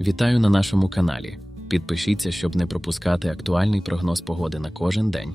Вітаю на нашому каналі. Підпишіться, щоб не пропускати актуальний прогноз погоди на кожен день.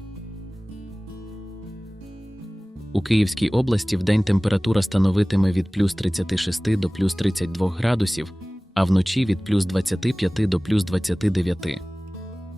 У Київській області вдень температура становитиме від плюс 36 до плюс 32 градусів, а вночі від плюс 25 до плюс 29.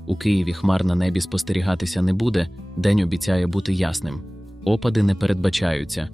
У Києві хмар на небі спостерігатися не буде, день обіцяє бути ясним. Опади не передбачаються.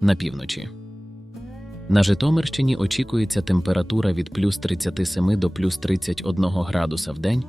На півночі. На Житомирщині очікується температура від плюс 37 до плюс 31 градуса в день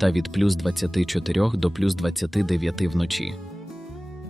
та від плюс 24 до плюс 29 вночі.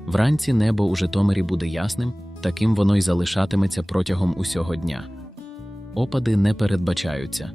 Вранці небо у Житомирі буде ясним, таким воно й залишатиметься протягом усього дня. Опади не передбачаються.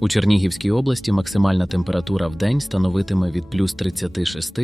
У Чернігівській області максимальна температура в день становитиме від плюс 36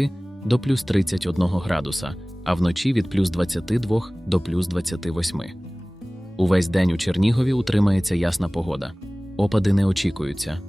до плюс 31 градуса, а вночі від плюс 22 до плюс 28. Увесь день у Чернігові утримається ясна погода. Опади не очікуються.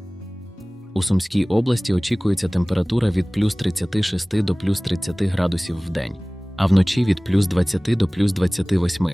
У Сумській області очікується температура від плюс 36 до плюс 30 градусів в день, а вночі від плюс 20 до плюс 28.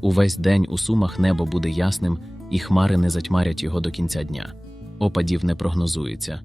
Увесь день у Сумах небо буде ясним, і хмари не затьмарять його до кінця дня. Опадів не прогнозується.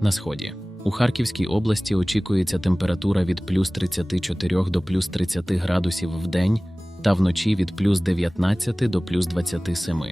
На сході. У Харківській області очікується температура від плюс 34 до плюс 30 градусів в день та вночі від плюс 19 до плюс 27.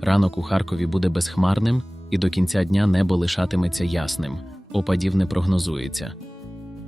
Ранок у Харкові буде безхмарним, і до кінця дня небо лишатиметься ясним, опадів не прогнозується.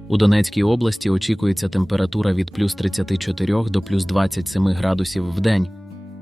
У Донецькій області очікується температура від плюс 34 до плюс 27 градусів в день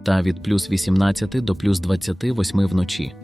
та від плюс 18 до плюс 28 вночі.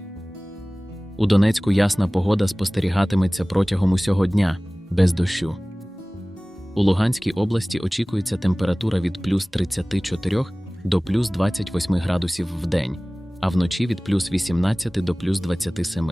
У Донецьку ясна погода спостерігатиметься протягом усього дня без дощу. У Луганській області очікується температура від плюс 34 до плюс 28 градусів в день, а вночі від плюс 18 до плюс 27.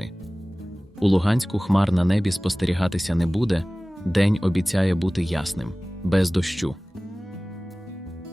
У Луганську хмар на небі спостерігатися не буде, день обіцяє бути ясним, без дощу.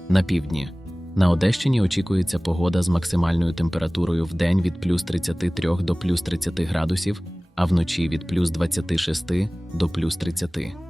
На півдні. На Одещині очікується погода з максимальною температурою в день від плюс 33 до плюс 30 градусів, а вночі від плюс 26 до плюс 30.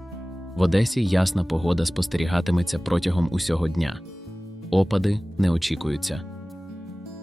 В Одесі ясна погода спостерігатиметься протягом усього дня. Опади не очікуються.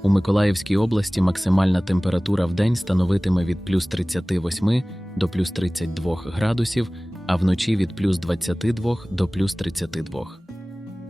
У Миколаївській області максимальна температура в день становитиме від плюс 38 до плюс 32 градусів, а вночі від плюс 22 до плюс 32.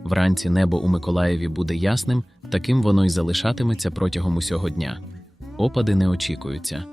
Вранці небо у Миколаєві буде ясним, таким воно й залишатиметься протягом усього дня. Опади не очікуються.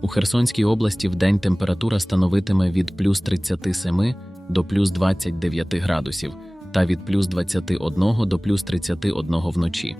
У Херсонській області вдень температура становитиме від плюс 37 до плюс 29 градусів та від плюс 21 до плюс 31 вночі.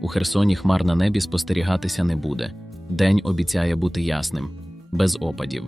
У Херсоні хмар на небі спостерігатися не буде. День обіцяє бути ясним, без опадів.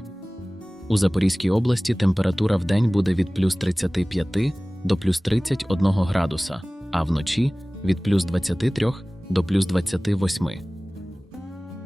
У Запорізькій області температура в день буде від плюс 35 до плюс 31 градуса, а вночі від плюс 23 до плюс 28.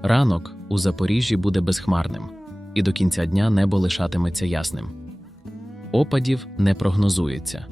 Ранок у Запоріжжі буде безхмарним, і до кінця дня небо лишатиметься ясним. Опадів не прогнозується.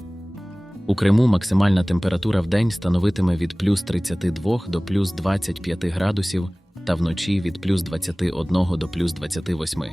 У Криму максимальна температура в день становитиме від плюс 32 до плюс 25 градусів та вночі від плюс 21 до плюс 28.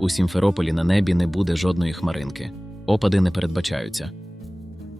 У Сімферополі на небі не буде жодної хмаринки. Опади не передбачаються.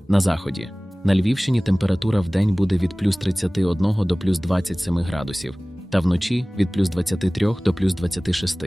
На заході. На Львівщині температура в день буде від плюс 31 до плюс 27 градусів, та вночі від плюс 23 до плюс 26.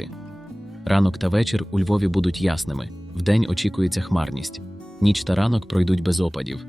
Ранок та вечір у Львові будуть ясними. Вдень очікується хмарність. Ніч та ранок пройдуть без опадів.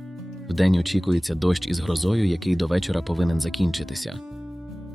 Вдень очікується дощ із грозою, який до вечора повинен закінчитися.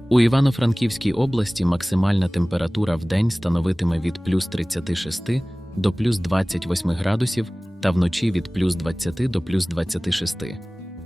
У Івано-Франківській області максимальна температура в день становитиме від плюс 36 до плюс 28 градусів та вночі від плюс 20 до плюс 26.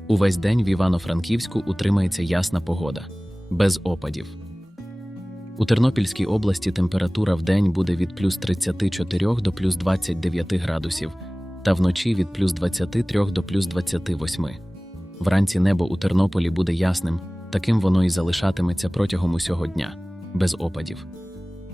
Увесь день в Івано-Франківську утримається ясна погода, без опадів. У Тернопільській області температура в день буде від плюс 34 до плюс 29 градусів та вночі від плюс 23 до плюс 28. Вранці небо у Тернополі буде ясним, таким воно і залишатиметься протягом усього дня, без опадів.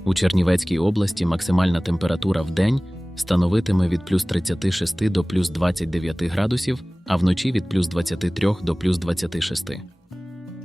У Чернівецькій області максимальна температура в день становитиме від плюс 36 до плюс 29 градусів, а вночі від плюс 23 до плюс 26.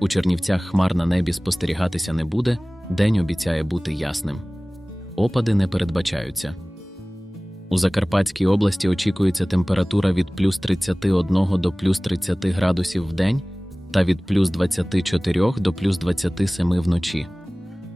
У Чернівцях хмар на небі спостерігатися не буде, день обіцяє бути ясним. Опади не передбачаються. У Закарпатській області очікується температура від плюс 31 до плюс 30 градусів в день та від плюс 24 до плюс 27 вночі.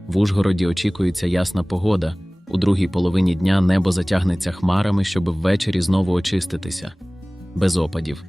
В Ужгороді очікується ясна погода. У другій половині дня небо затягнеться хмарами, щоб ввечері знову очиститися. Без опадів.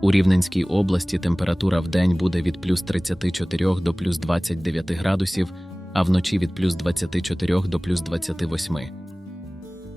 У Рівненській області температура в день буде від плюс 34 до плюс 29 градусів, а вночі від плюс 24 до плюс 28.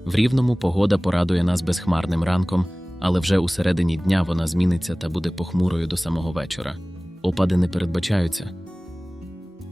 В Рівному погода порадує нас безхмарним ранком, але вже у середині дня вона зміниться та буде похмурою до самого вечора. Опади не передбачаються.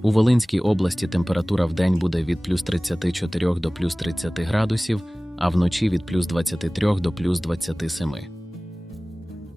У Волинській області температура в день буде від плюс 34 до плюс 30 градусів, а вночі від плюс 23 до плюс 27.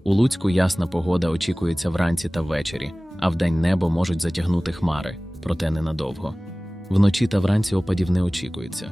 У Луцьку ясна погода очікується вранці та ввечері, а вдень небо можуть затягнути хмари, проте ненадовго. Вночі та вранці опадів не очікується.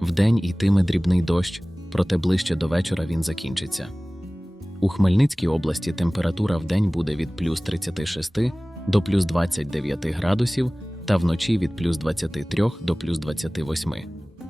Вдень йтиме дрібний дощ, проте ближче до вечора він закінчиться. У Хмельницькій області температура вдень буде від плюс 36 до плюс 29 градусів та вночі від плюс 23 до плюс 28.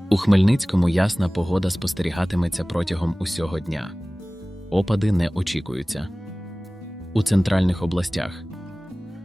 У Хмельницькому ясна погода спостерігатиметься протягом усього дня. Опади не очікуються. У центральних областях.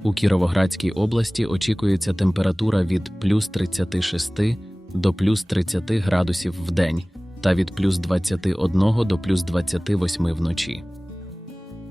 У Кіровоградській області очікується температура від плюс 36 до плюс 30 градусів в день та від плюс 21 до плюс 28 вночі.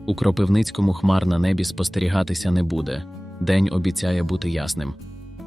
У Кропивницькому хмар на небі спостерігатися не буде. День обіцяє бути ясним.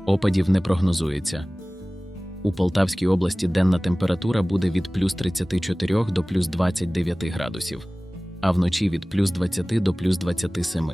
Опадів не прогнозується. У Полтавській області денна температура буде від плюс 34 до плюс 29 градусів, а вночі від плюс 20 до плюс 27.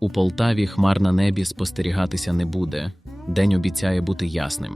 У Полтаві хмар на небі спостерігатися не буде. День обіцяє бути ясним.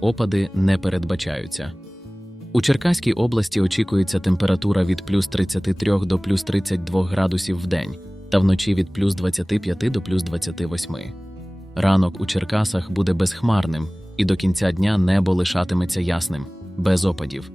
Опади не передбачаються. У Черкаській області очікується температура від плюс 33 до плюс 32 градусів в день та вночі від плюс 25 до плюс 28. Ранок у Черкасах буде безхмарним, і до кінця дня небо лишатиметься ясним, без опадів.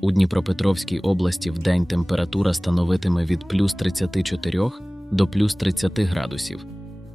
У Дніпропетровській області в день температура становитиме від плюс 34 до плюс 30 градусів,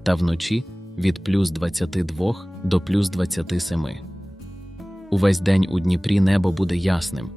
та вночі від плюс 22 до плюс 27. Увесь день у Дніпрі небо буде ясним,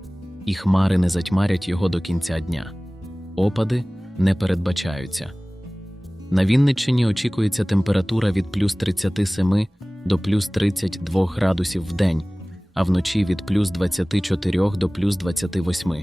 і хмари не затьмарять його до кінця дня. Опади не передбачаються. На Вінниччині очікується температура від плюс 37 до плюс 32 градусів в день, а вночі від плюс 24 до плюс 28.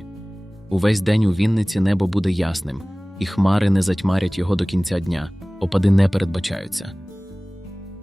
Увесь день у Вінниці небо буде ясним, і хмари не затьмарять його до кінця дня. Опади не передбачаються.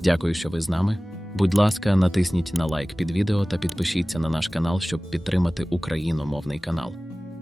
Дякую, що ви з нами. Будь ласка, натисніть на лайк під відео та підпишіться на наш канал, щоб підтримати україномовний канал.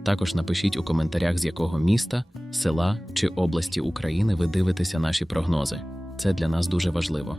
Також напишіть у коментарях, з якого міста, села чи області України ви дивитеся наші прогнози. Це для нас дуже важливо.